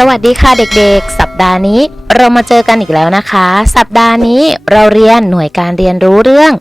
สวัสดีค่ะเด็กๆ สัปดาห์นี้เรามาเจอกันอีกแล้วนะคะ สัปดาห์นี้เราเรียนหน่วยการเรียนรู้เรื่อง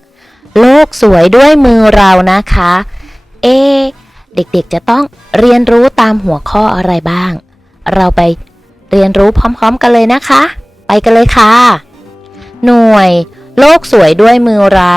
โลกสวยด้วยมือเรานะคะ เอ เด็กๆจะต้องเรียนรู้ตามหัวข้ออะไรบ้าง เราไปเรียนรู้พร้อมๆกันเลยนะคะ ไปกันเลยค่ะ หน่วย โลกสวยด้วยมือเรา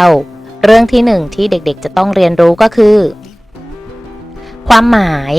เรื่องที่หนึ่งที่เด็กๆจะต้องเรียนรู้ก็คือ ความหมาย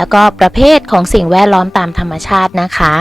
แล้วก็ประเภทของสิ่งแวดล้อมตามธรรมชาตินะคะ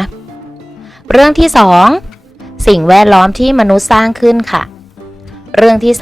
เรื่องที่ 2 สิ่งแวดล้อมที่มนุษย์สร้างขึ้นค่ะ เรื่องที่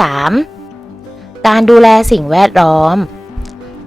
3 การดูแลสิ่งแวดล้อม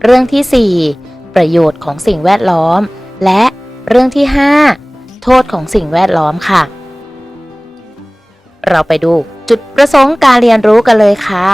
เรื่องที่ 4 ประโยชน์ของสิ่งแวดล้อม และเรื่องที่ 5 โทษของสิ่งแวดล้อมค่ะ เราไปดูจุดประสงค์การเรียนรู้กันเลยค่ะ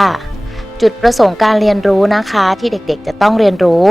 จุดประสงค์การเรียนรู้นะคะที่เด็กๆ จะต้องเรียนรู้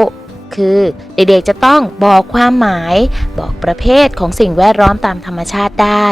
คือ เด็กๆจะต้องบอกความหมาย บอกประเภทของสิ่งแวดล้อมตามธรรมชาติได้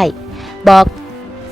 บอก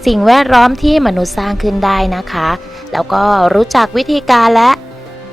สิ่งแวดล้อมที่มนุษย์สร้างขึ้นได้นะคะ แล้วก็รู้จักวิธีการและ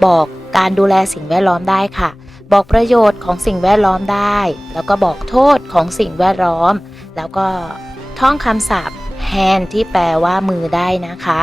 บอกการดูแลสิ่งแวดล้อมได้ค่ะ บอกประโยชน์ของสิ่งแวดล้อมได้ แล้วก็บอกโทษของสิ่งแวดล้อม แล้วก็ท่องคำศัพท์ hand ที่แปลว่ามือได้นะคะ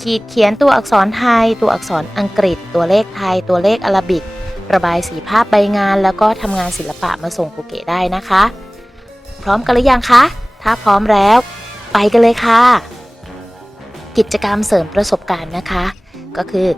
ขีดเขียนตัวอักษรไทย ตัวอักษรอังกฤษ ตัวเลขไทย ตัวเลขอาราบิก ระบายสีภาพใบงาน แล้วก็ทำงานศิลปะมาส่งครูเก๋ได้นะคะ พร้อมกันหรือยังคะ ถ้าพร้อมแล้ว ไปกันเลยค่ะ กิจกรรมเสริมประสบการณ์นะคะ ก็คือ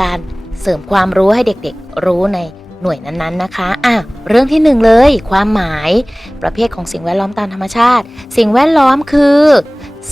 การเสริมความรู้ให้เด็กๆ รู้ในหน่วยนั้นๆนะคะอะเรื่องที่หนึ่งเลย ความหมายประเภทของสิ่งแวดล้อมตามธรรมชาติ สิ่งแวดล้อมคือ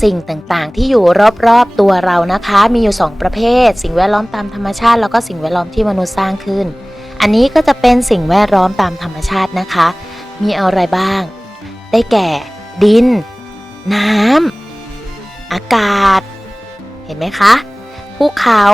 สิ่งต่างๆ ที่อยู่รอบๆตัวเรานะคะ มีอยู่ 2 ประเภท สิ่งแวดล้อมตามธรรมชาติ แล้วก็สิ่งแวดล้อมที่มนุษย์สร้างขึ้น อันนี้ก็จะเป็นสิ่งแวดล้อมตามธรรมชาตินะคะ มีอะไรบ้าง ได้แก่ ดิน น้ำอากาศ เห็นไหมคะภูเขา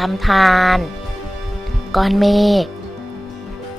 ลำธารก้อนเมฆ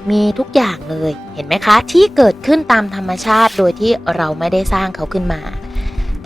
มีทุกอย่างเลย เห็นไหมคะ ที่เกิดขึ้นตามธรรมชาติโดยที่เราไม่ได้สร้างเขาขึ้นมา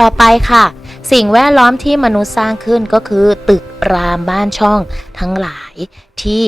ต่อไปค่ะ สิ่งแวดล้อมที่มนุษย์สร้างขึ้นก็คือตึกรามบ้านช่องทั้งหลายที่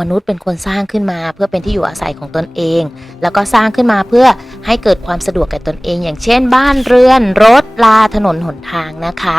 มนุษย์เป็นคนสร้างขึ้นมาเพื่อเป็นที่อยู่อาศัยของตนเอง แล้วก็สร้างขึ้นมาเพื่อให้เกิดความสะดวกแก่ตนเอง อย่างเช่น บ้านเรือนรถลาถนนหนทางนะคะ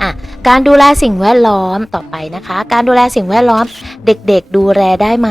อะการดูแลสิ่งแวดล้อมต่อไปนะคะ การดูแลสิ่งแวดล้อมเด็กๆ ดูแลได้ไหม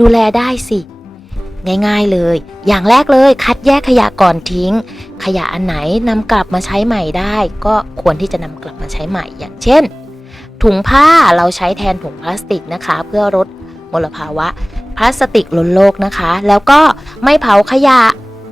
ดูแลได้สิ ง่าย ๆเลย อย่างแรกเลยคัดแยกขยะก่อนทิ้ง ขยะอันไหนนำกลับมาใช้ใหม่ได้ ก็ควรที่จะนำกลับมาใช้ใหม่ อย่างเช่น ถุงผ้าเราใช้แทนถุงพลาสติกนะคะ เพื่อลดมลภาวะพลาสติกล้นโลกนะคะ แล้วก็ไม่เผาขยะ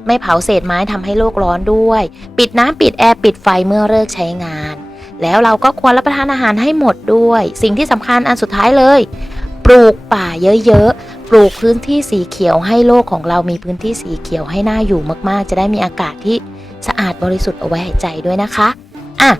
ไม่เผาเศษไม้ทำให้โลกร้อนด้วย ปิดน้ำปิดแอร์ปิดไฟเมื่อเลิกใช้งาน แล้วเราก็ควรรับประทานอาหารให้หมดด้วย สิ่งที่สำคัญอันสุดท้ายเลย ปลูกป่าเยอะๆ ปลูกพื้นที่สีเขียวให้โลกของเรามีพื้นที่สีเขียวให้น่าอยู่มากๆ จะได้มีอากาศที่สะอาดบริสุทธิ์เอาไว้หายใจด้วยนะคะอะ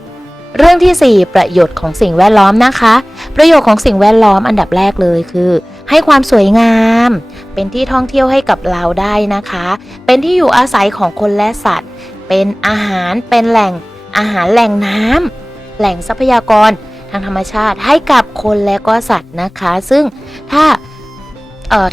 เรื่องที่ 4 ประโยชน์ของสิ่งแวดล้อมนะคะ ประโยชน์ของสิ่งแวดล้อมอันดับแรกเลยคือ ให้ความสวยงาม เป็นที่ท่องเที่ยวให้กับเราได้นะคะ เป็นที่อยู่อาศัยของคนและสัตว์ เป็นอาหารเป็นแหล่งอาหารแหล่งน้ำแหล่งทรัพยากรางธรรมชาติให้กับคนและก็สัตว์นะคะ ซึ่งถ้า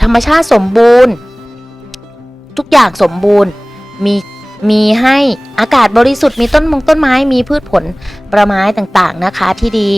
ธรรมชาติสมบูรณ์ ทุกอย่างสมบูรณ์มีมีให้อากาศบริสุทธิ์มีต้นมงต้นไม้มีพืชผลประไม้ต่างๆนะคะ ที่ดี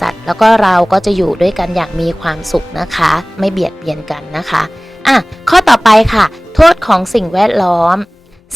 สัตว์แล้วก็เราก็จะอยู่ด้วยกันอย่างมีความสุขนะคะ ไม่เบียดเบียนกันนะคะอะข้อต่อไปค่ะ โทษของสิ่งแวดล้อม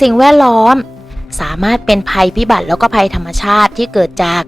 สิ่งแวดล้อม สามารถเป็นภัยพิบัติแล้วก็ภัยธรรมชาติที่เกิดจาก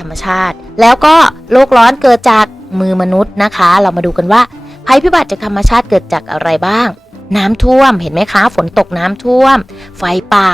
ธรรมชาติ แล้วก็โลกร้อนเกิดจากมือมนุษย์นะคะ เรามาดูกันว่าภัยพิบัติจากธรรมชาติเกิดจากอะไรบ้าง น้ำท่วมเห็นไหมคะ ฝนตกน้ำท่วม ไฟป่า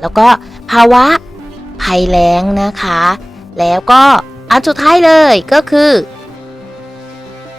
แล้วก็ภาวะภัยแล้งนะคะ แล้วก็อันสุดท้ายเลยก็คือ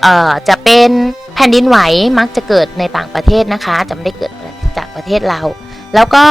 เอ่อจะเป็นแผ่นดินไหวมักจะเกิดในต่างประเทศนะคะ จะไม่ได้เกิดจากประเทศเรา แล้วก็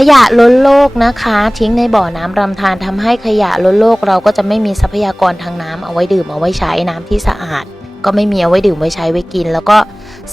ขยะล้นโลกนะคะ ทิ้งในบ่อน้ำลำธารทำให้ขยะล้นโลกเราก็จะไม่มีทรัพยากรทางน้ำเอาไว้ดื่มเอาไว้ใช้น้ำที่สะอาด ก็ไม่มีเอาไว้ดื่มไว้ใช้ไว้กิน แล้วก็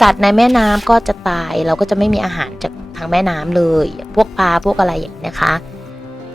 สัตว์ในแม่น้ำก็จะตาย เราก็จะไม่มีอาหารจากทางแม่น้ำเลย พวกปลาพวกอะไรอย่างนี้นะคะ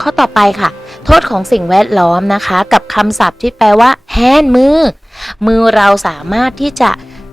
ข้อต่อไปค่ะ โทษของสิ่งแวดล้อมนะคะ กับคำศัพท์ที่แปลว่าแฮนมือ มือเราสามารถที่จะ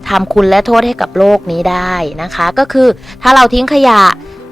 ทำคุณและโทษให้กับโลกนี้ได้นะคะ ก็คือถ้าเราทิ้งขยะ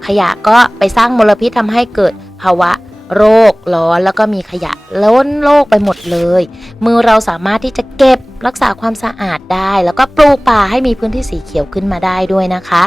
ขยะก็ไปสร้างมลพิษทำให้เกิดภาวะโรคร้อนแล้วก็มีขยะล้นโลกไปหมดเลย มือเราสามารถที่จะเก็บรักษาความสะอาดได้ แล้วก็ปลูกป่าให้มีพื้นที่สีเขียวขึ้นมาได้ด้วยนะคะ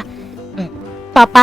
ต่อไป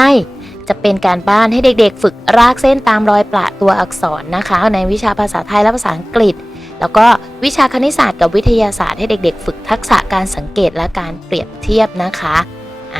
จะเป็นการบ้านให้เด็กๆ ฝึกรากเส้นตามรอยประตัวอักษรนะคะ ในวิชาภาษาไทยและภาษาอังกฤษ แล้วก็วิชาคณิตศาสตร์กับวิทยาศาสตร์ให้เด็กๆ ฝึกทักษะการสังเกตและการเปรียบเทียบนะคะ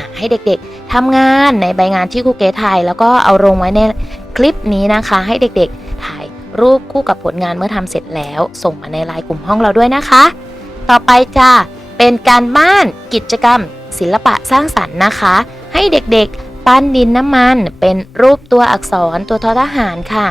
ะให้เด็กๆ ทำงานในใบงานที่ครูเก๋ถ่ายแล้วก็เอาลงไว้ในคลิปนี้นะคะ ให้เด็กๆ ถ่ายรูปคู่กับผลงานเมื่อทำเสร็จแล้ว ส่งมาในไลน์กลุ่มห้องเราด้วยนะคะ ต่อไปจะเป็นการบ้านกิจกรรม ศิลปะสร้างสรรค์นะคะ ให้เด็กๆ ปั้นดินน้ำมัน เป็นรูปตัวอักษรตัวทอทหารค่ะ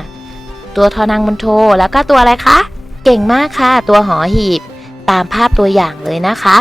ตัวทอนางบนโทแล้วก็ตัวอะไรคะเก่งมากค่ะ ตัวหอหีบตามภาพตัวอย่างเลยนะคะ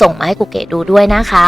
ส่งมาให้ครูเก๋ดูด้วยนะคะ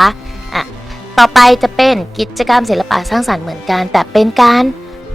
ต่อไปจะเป็นกิจกรรมศิลปะสร้างสรรค์เหมือนกัน แต่เป็นการ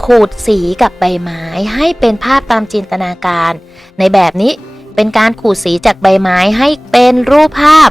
ขูดสีกับใบไม้ให้เป็นภาพตามจินตนาการ ในแบบนี้เป็นการขูดสีจากใบไม้ให้เป็นรูปภาพ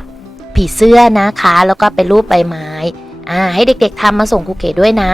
ผีเสื้อนะคะ แล้วก็เป็นรูปใบไม้อ่าให้เด็กๆทำมาส่งครูเก๋ด้วยนะ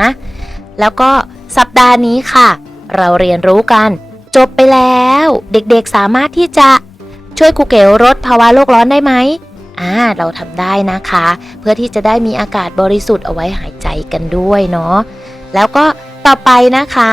แล้วก็สัปดาห์นี้ค่ะ เราเรียนรู้กัน จบไปแล้ว เด็กๆสามารถที่จะช่วยครูเก๋ลดภาวะโลกร้อนได้ไหม อ่าเราทำได้นะคะ เพื่อที่จะได้มีอากาศบริสุทธิ์เอาไว้หายใจกันด้วยเนาะแล้วก็ต่อไปนะคะ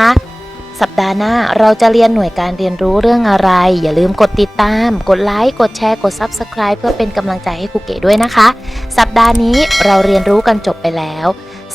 สัปดาห์หน้าเราจะเรียนหน่วยการเรียนรู้เรื่องอะไร อย่าลืมกดติดตาม กดไลค์กดแชร์กด Subscribe เพื่อเป็นกำลังใจให้ครูเก๋ด้วยนะคะ สัปดาห์นี้เราเรียนรู้กันจบไปแล้ว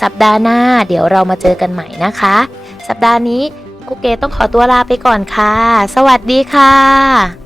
สัปดาห์หน้าเดี๋ยวเรามาเจอกันใหม่นะคะ สัปดาห์นี้ครูเก๋ต้องขอตัวลาไปก่อนค่ะ สวัสดีค่ะ